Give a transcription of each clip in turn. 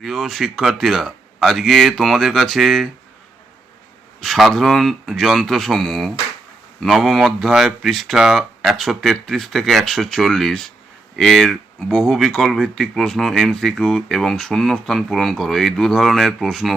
প্রিয় শিক্ষার্থীরা, আজকে তোমাদের কাছে সাধারণ যন্ত্রসমূহ, নবম অধ্যায় পৃষ্ঠা একশো তেত্রিশ থেকে একশো চল্লিশ এর বহু বিকল্প ভিত্তিক প্রশ্ন, এমসিকিউ এবং শূন্যস্থান পূরণ করো। এই দু ধরনের প্রশ্ন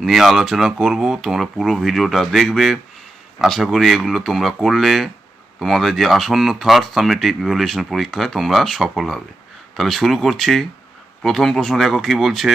নিয়ে আলোচনা করব। তোমরা পুরো ভিডিওটা দেখবে। আশা করি এগুলো তোমরা করলে তোমাদের যে আসন্ন থার্ড সামেটিভ ইভ্যালুয়েশন পরীক্ষায় তোমরা সফল হবে। তাহলে শুরু করছি। প্রথম প্রশ্ন দেখো কি বলছে?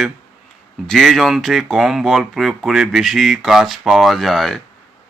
যে যন্ত্রে কম বল প্রয়োগ করে বেশি কাজ পাওয়া যায়,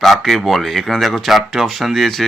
তাকে বলে। এখানে দেখো চারটে অপশান দিয়েছে।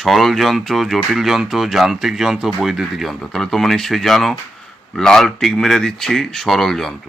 সরল যন্ত্র, জটিল যন্ত্র, যান্ত্রিক যন্ত্র, বৈদ্যুতিক যন্ত্র। তাহলে তোমরা নিশ্চয়ই জানো, লাল টিক মেরে দিচ্ছি, সরল যন্ত্র।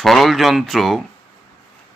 সরল যন্ত্র,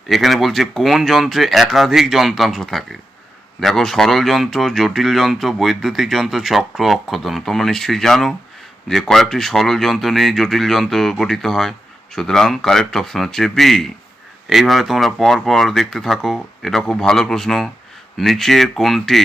এখানে বলছে কোন যন্ত্রে একাধিক যন্ত্রাংশ থাকে? দেখো সরল যন্ত্র, জটিল যন্ত্র, বৈদ্যুতিক যন্ত্র, চক্র, অক্ষতন। তোমরা নিশ্চয়ই জানো যে কয়েকটি সরল যন্ত্র নিয়ে জটিল যন্ত্র গঠিত হয়, সুতরাং কারেক্ট অপশন হচ্ছে বি এইভাবে তোমরা পর পর দেখতে থাকো, এটা খুব ভালো প্রশ্ন। নিচে কোনটি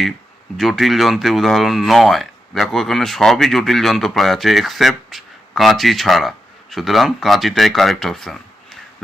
জটিল যন্ত্রের উদাহরণ নয়? দেখো, এখানে সবই জটিল যন্ত্র প্রায় আছে এক্সেপ্ট কাঁচি ছাড়া। সুতরাং কাঁচিটাই কারেক্ট অপশন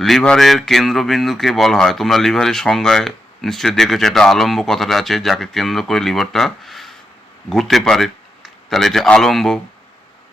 লিভারের কেন্দ্রবিন্দুকে বলা হয়, তোমরা লিভারের সংজ্ঞায় নিশ্চয়ই দেখেছ একটা আলম্ব কথাটা আছে, যাকে কেন্দ্র করে লিভারটা ঘুরতে পারে। তাহলে এটা আলম্ব।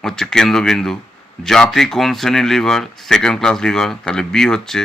হচ্ছে কেন্দ্রবিন্দু। জাতি কোন শ্রেণির লিভার? সেকেন্ড ক্লাস লিভার তাহলে বি হচ্ছে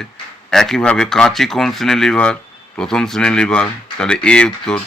একইভাবে কাঁচি কোন শ্রেণির লিভার? প্রথম শ্রেণির লিভার। তাহলে এ উত্তর।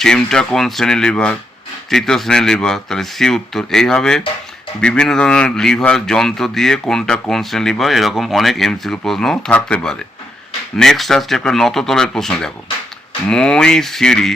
চিমটা কোন শ্রেণির লিভার? তৃতীয় শ্রেণির লিভার। তাহলে সি উত্তর। এইভাবে বিভিন্ন ধরনের লিভার যন্ত্র দিয়ে কোনটা কোন শ্রেণির লিভার, এরকম অনেক এমসিকিউ প্রশ্ন থাকতে পারে। নেক্সট আসছে একটা নততলের প্রশ্ন, দেখো। মই সিঁড়ি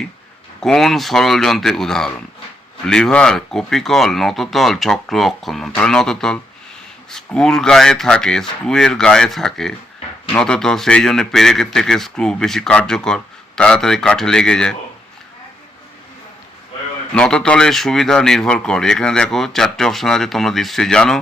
কোন সরল যন্ত্রের উদাহরণ? লিভার, কপিকল, নততল, চক্র অক্ষন্দন তাহলে নততল। স্ক্রুর গায়ে থাকে, স্ক্রুয়ের গায়ে থাকে নততল, সেই জন্য পেরেকের থেকে স্ক্রু বেশি কার্যকর, তাড়াতাড়ি কাঠে লেগে যায়। নততলের সুবিধা নির্ভর করে। এখানে দেখো, চারটে অপশন আছে, তোমরা নিশ্চয়ই জানো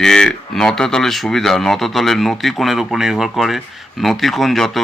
যে নততলের সুবিধা, নততলের নতিকোণের উপর নির্ভর করে। নতিকোণ যত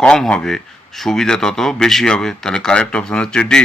কম হবে, সুবিধা তত বেশি হবে। তাহলে কারেক্ট অপশন হচ্ছে ডি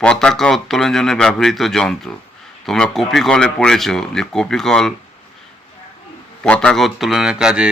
পতাকা উত্তোলনের জন্য ব্যবহৃত যন্ত্র। তোমরা কপিকলে পড়েছো যে কপিকল পতাকা উত্তোলনের কাজে,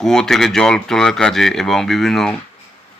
কুয়ো থেকে জল তোলার কাজে এবং বিভিন্ন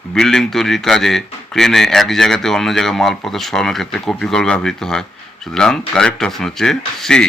বিল্ডিং তৈরির কাজে ক্রেনে এক জায়গাতে অন্য জায়গায় মালপত্র সরানোর ক্ষেত্রে কপিকল ব্যবহৃত হয়। সুতরাং কারেক্ট অপশন হচ্ছে সি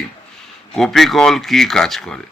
কপিকল কি কাজ করে?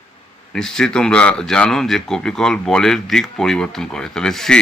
নিশ্চয়ই তোমরা জানো যে কপিকল বলের দিক পরিবর্তন করে। তাহলে সি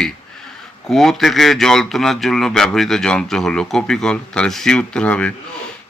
কুয়ো থেকে জল তোলার জন্য ব্যবহৃত যন্ত্র হলো কপিকল। তাহলে সি উত্তর হবে।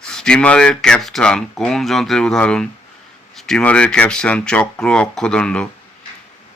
স্টিমারের ক্যাপস্টান কোন যন্ত্রের উদাহরণ? স্টিমারের ক্যাপস্টান চক্র অক্ষদণ্ড।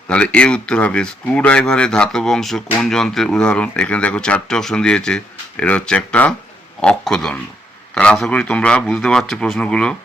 তাহলে এ উত্তর হবে। স্ক্রু ড্রাইভারের ধাতব অংশ কোন যন্ত্রের উদাহরণ? এখানে দেখো চারটে অপশন দিয়েছে। এটা হচ্ছে একটা অক্ষদণ্ড। তাহলে আশা করি তোমরা বুঝতে পারছ প্রশ্নগুলো।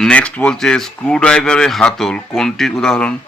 নেক্সট বলছে স্ক্রু ড্রাইভারের হাতল কোনটির উদাহরণ?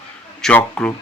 চক্র।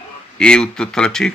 এ উত্তর তাহলে ঠিক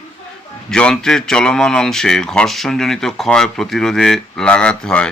যন্ত্রের চলমান অংশে ঘর্ষণজনিত ক্ষয় প্রতিরোধে লাগাতে হয়।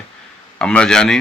আমরা জানি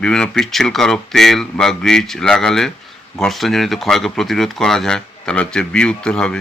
বিভিন্ন পিচ্ছিলকারক তেল বা গ্রিজ লাগালে ঘর্ষণজনিত ক্ষয়কে প্রতিরোধ করা যায়। তাহলে হচ্ছে বি উত্তর হবে।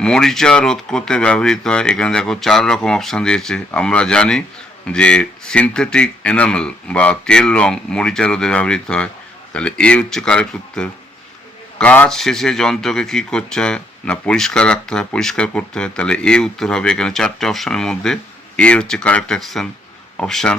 মরিচা রোধ করতে ব্যবহৃত হয়। এখানে দেখো চার রকম অপশান দিয়েছে। আমরা জানি যে সিনথেটিক এনামেল বা তেল রং মরিচা রোধে ব্যবহৃত হয়। তাহলে এ হচ্ছে কারেক্ট উত্তর। কাজ শেষে যন্ত্রকে কি করতে হয়? না পরিষ্কার রাখতে হয়, পরিষ্কার করতে হয়, তাহলে এ উত্তর হবে এখানে চারটে অপশানের মধ্যে। এ হচ্ছে কারেক্ট অ্যাকশন অপশান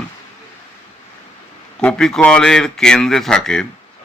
কপিকলের কেন্দ্রে থাকে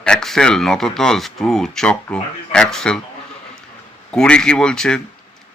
অ্যাক্সেল নততল, স্ক্রু, চক্র অ্যাক্সেল কুড়ি কি বলছে?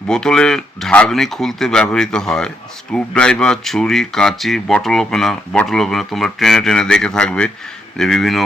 বোতলের ঢাকনি খুলতে ব্যবহৃত হয় স্ক্রু ড্রাইভার ছুরি, কাঁচি বটল ওপেনার বটল ওপেনার তোমরা ট্রেনে ট্রেনে দেখে থাকবে যে বিভিন্ন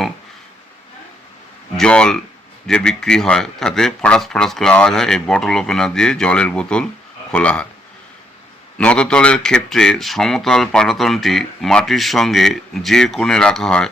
জল যে বিক্রি হয়, তাতে ফটাস ফটাস করে আওয়াজ হয়, এই বটল ওপেনার দিয়ে জলের বোতল খোলা হয়। নদতলের ক্ষেত্রে সমতল পাটাতনটি মাটির সঙ্গে যে কোণে রাখা হয়,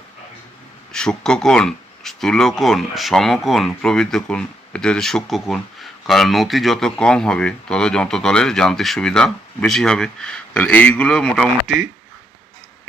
সূক্ষ্মকোণ, স্থূলকোণ, সমকোণ প্রবৃদ্ধ কোণ, এটা হচ্ছে সূক্ষ্মকোণ। কারণ নতি যত কম হবে, তত যন্ত্রতলের যান্ত্রিক সুবিধা বেশি হবে। তাহলে এইগুলো মোটামুটি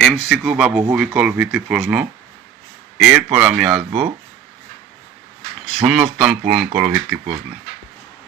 এমসিকিউ বা বহু বিকল্প ভিত্তিক প্রশ্ন। এরপর আমি আসব শূন্যস্থান পূরণ করো ভিত্তিক প্রশ্নে।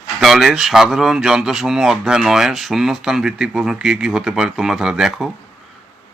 তাহলে সাধারণ যন্ত্রসমূহ অধ্যায় নয়ের শূন্যস্থান ভিত্তিক প্রশ্ন কী কী হতে পারে তোমরা তাহলে দেখো।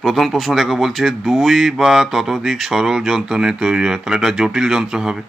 প্রথম প্রশ্ন দেখো বলছে, দুই বা ততোধিক সরল যন্ত্র নিয়ে তৈরি হয়, তাহলে এটা জটিল যন্ত্র হবে।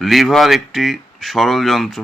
লিভার একটি সরল যন্ত্র,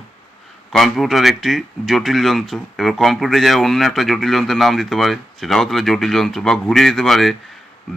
কম্পিউটার একটি জটিল যন্ত্র, এবার কম্পিউটারে যায় অন্য একটা জটিল যন্ত্রের নাম দিতে পারে, সেটাও তাহলে জটিল যন্ত্র, বা ঘুরিয়ে দিতে পারে,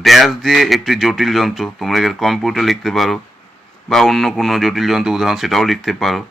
ড্যাশ দিয়ে একটি জটিল যন্ত্র, তোমরা এখানে কম্পিউটার লিখতে পারো। বা অন্য কোনো জটিল যন্ত্র উদাহরণ সেটাও লিখতে পারো।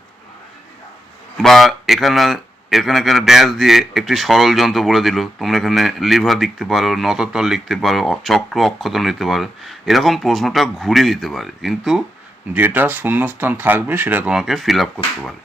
বা এখানে এখানে এখানে ড্যাশ দিয়ে একটি সরল যন্ত্র বলে দিল। তোমরা এখানে লিভার লিখতে পারো নততল লিখতে পারো, চক্র অক্ষতন লিখতে পারো। এরকম প্রশ্নটা ঘুরিয়ে দিতে পারে। কিন্তু যেটা শূন্যস্থান থাকবে সেটা তোমাকে ফিল আপ করতে পারে।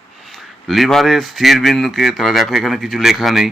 লিভারের স্থির বিন্দুকে তারা দেখো এখানে কিছু লেখা নেই।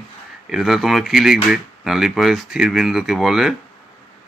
এটা তাহলে তোমরা কী লিখবে? না লিভারের স্থির বিন্দুকে বলে,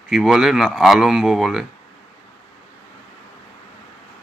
কি বলে? না, আলম্ব বলে।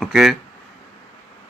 ওকে?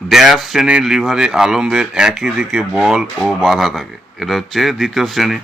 ড্যাশ শ্রেণির লিভারে আলম্বের একই দিকে বল ও বাধা থাকে। এটা হচ্ছে দ্বিতীয় শ্রেণি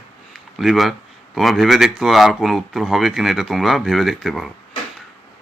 লিভার। তোমরা ভেবে দেখতে পারো আর কোনো উত্তর হবে কিনা, এটা তোমরা ভেবে দেখতে পারো।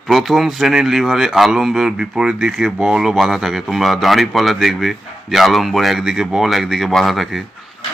প্রথম শ্রেণির লিভারে আলম্বের বিপরীত দিকে বল ও বাধা থাকে। তোমরা দাঁড়িপাল্লা দেখবে যে আলম্বর একদিকে বল, একদিকে বাধা থাকে।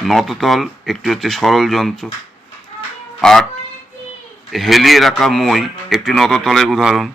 নততল একটি হচ্ছে সরল যন্ত্র। আট, হেলিয়ে রাখা মই একটি নততলের উদাহরণ।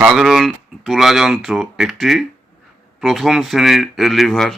সাধারণ তুলা যন্ত্র একটি প্রথম শ্রেণির লিভার।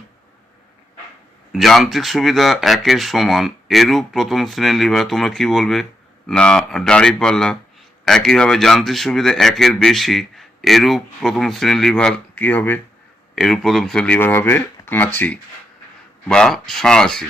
যান্ত্রিক সুবিধা একের সমান। এরূপ প্রথম শ্রেণির লিভার তোমরা কি বলবে? না দাড়িপাল্লা একইভাবে যান্ত্রিক সুবিধা একের বেশি। এরূপ প্রথম শ্রেণির লিভার কি হবে? এরূপ প্রথম শ্রেণির লিভার হবে কাঁচি বা সাঁড়াশি।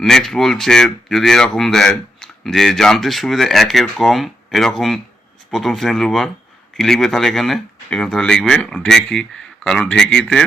নেক্সট বলছে, যদি এরকম দেয় যে যান্ত্রিক সুবিধা একের কম, এরকম প্রথম শ্রেণির লিভার কি লিখবে তাহলে এখানে? এখানে তাহলে লিখবে ঢেকি, কারণ ঢেকিতে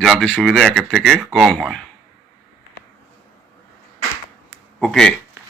যান্ত্রিক সুবিধা একের থেকে কম হয়। ওকে,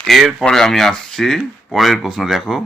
এরপরে আমি আসছি, পরের প্রশ্ন দেখো।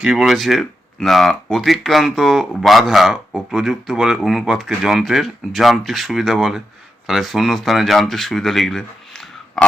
কি বলেছে? না, অতিক্রান্ত বাধা ও প্রযুক্ত বলের অনুপাতকে যন্ত্রের যান্ত্রিক সুবিধা বলে। তাহলে শূন্যস্থানে যান্ত্রিক সুবিধা লিখলে।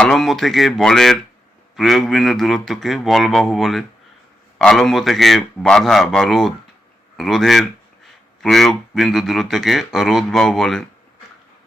আলম্ব থেকে বলের প্রয়োগ বিন্দু দূরত্বকে বলবাহু বলে। আলম্ব থেকে বাধা বা রোধ, রোধের প্রয়োগ বিন্দু দূরত্বকে রোধবাহু বলে।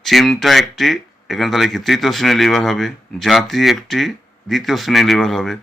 চিমটা একটি, এখানে তাহলে কি তৃতীয় শ্রেণির লিভার হবে? জাতি একটি, দ্বিতীয় শ্রেণির লিভার হবে।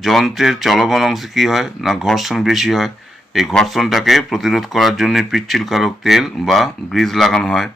যন্ত্রের চলমান অংশে কী হয় না ঘর্ষণ বেশি হয়? এই ঘর্ষণটাকে প্রতিরোধ করার জন্য পিচ্ছিলকারক তেল বা গ্রিজ লাগানো হয়।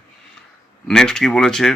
নেক্সট কি বলেছে?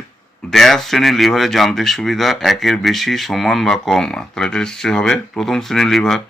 ড্যাশ শ্রেণির লিভারের যান্ত্রিক সুবিধা একের বেশি, সমান বা কম। তাহলে এটা হবে প্রথম শ্রেণির লিভার।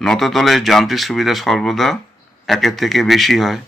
নততলের যান্ত্রিক সুবিধা সর্বদা একের থেকে বেশি হয়।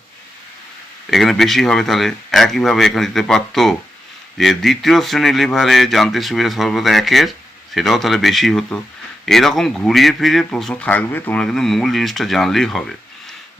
এখানে বেশি হবে তাহলে একইভাবে এখানে দিতে পারতো যে দ্বিতীয় শ্রেণির লিভারে যান্ত্রিক সুবিধা সর্বদা একের, সেটাও তাহলে বেশি হতো। এরকম ঘুরিয়ে ফিরিয়ে প্রশ্ন থাকবে, তোমরা কিন্তু মূল জিনিসটা জানলেই হবে।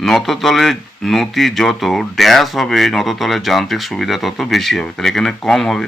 নততলের নতি যত ড্যাশ হবে, নততলের যান্ত্রিক সুবিধা তত বেশি হবে, তাহলে এখানে কম হবে।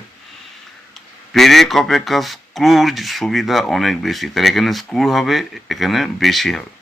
পেরেক অপেক্ষা স্ক্রুর সুবিধা অনেক বেশি। তাহলে এখানে স্ক্রু হবে, এখানে বেশি হবে।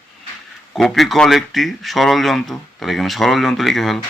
কপিকল একটি সরল যন্ত্র, তাহলে এখানে সরল যন্ত্র লিখে ফেলো।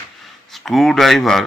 স্ক্রু ড্রাইভার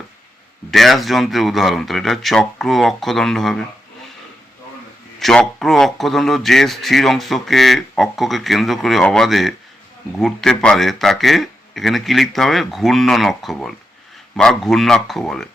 ড্যাশ যন্ত্রের উদাহরণ, তাহলে এটা চক্র অক্ষদণ্ড হবে। চক্র অক্ষদণ্ড যে স্থির অংশকে, অক্ষকে কেন্দ্র করে অবাধে ঘুরতে পারে, তাকে এখানে কি লিখতে হবে? ঘূর্ণন অক্ষ বলে বা ঘূর্ণাক্ষ বলে।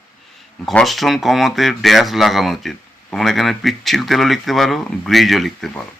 ঘর্ষণ কমাতে ড্যাশ লাগানো উচিত। তোমরা এখানে পিচ্ছিল তেলও লিখতে পারো, গ্রিজও লিখতে পারো।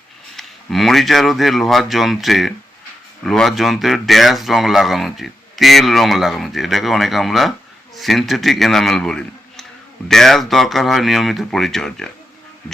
মরিচা রোধে লোহার যন্ত্রে, লোহার যন্ত্রের ড্যাশ রং লাগানো উচিত, তেল রং লাগানো উচিত। এটাকে অনেকে আমরা সিনথেটিক এনামেল বলি। ড্যাশ দরকার হয় নিয়মিত পরিচর্যা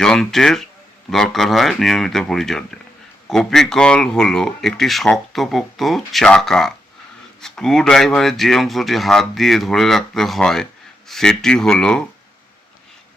যন্ত্রের দরকার হয় নিয়মিত পরিচর্যা কপিকল হলো একটি শক্তপোক্ত চাকা। স্ক্রু ড্রাইভারের যে অংশটি হাত দিয়ে ধরে রাখতে হয়, সেটি হলো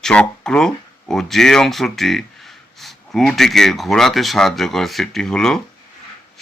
চক্র ও যে অংশটি স্ক্রুটিকে ঘোরাতে সাহায্য করে সেটি হলো,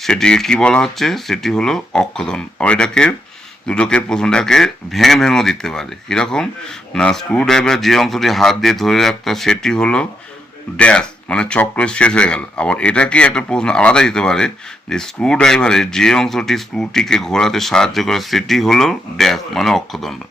সেটিকে কি বলা হচ্ছে? সেটি হলো অক্ষদন আর এটাকে, দুটোকে, প্রথমটাকে ভেঙে ভেঙেও দিতে পারে। কীরকম? না স্ক্রু ড্রাইভার যে অংশটি হাত দিয়ে ধরে রাখতে, সেটি হলো ড্যাশ মানে চক্র শেষ হয়ে গেল। আবার এটাকে একটা প্রশ্ন আলাদা দিতে পারে যে স্ক্রু ড্রাইভারের যে অংশটি স্ক্রুটিকে ঘোরাতে সাহায্য করে, সেটি হলো ড্যাশ মানে অক্ষদণ্ড।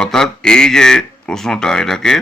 অর্থাৎ এই যে প্রশ্নটা, এটাকে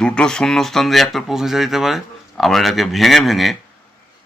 দুটো শূন্যস্থান দিয়ে একটা প্রশ্ন হিসেবে দিতে পারে, আবার এটাকে ভেঙে ভেঙে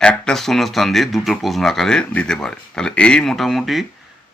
একটা শূন্যস্থান দিয়ে দুটো প্রশ্ন আকারে দিতে পারে। তাহলে এই মোটামুটি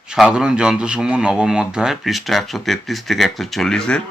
সাধারণ যন্ত্রসমূহ নবম অধ্যায়, পৃষ্ঠা একশো তেত্রিশ থেকে একশো চল্লিশের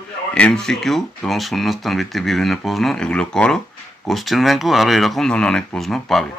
এমসিকিউ এবং শূন্যস্থান ভিত্তিক বিভিন্ন প্রশ্ন, এগুলো করো। কোশ্চেন ব্যাংকও আরও এরকম ধরনের অনেক প্রশ্ন পাবে।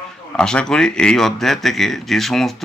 আশা করি এই অধ্যায় থেকে যে সমস্ত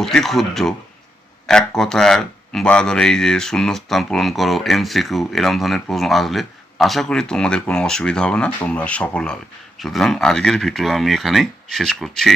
অতি ক্ষুদ্র, এক কথায় বা ধরো এই যে শূন্যস্থান পূরণ করো এমসিকিউ এরকম ধরনের প্রশ্ন আসলে আশা করি তোমাদের কোনো অসুবিধা হবে না, তোমরা সফল হবে। সুতরাং আজকের ভিডিও আমি এখানেই শেষ করছি।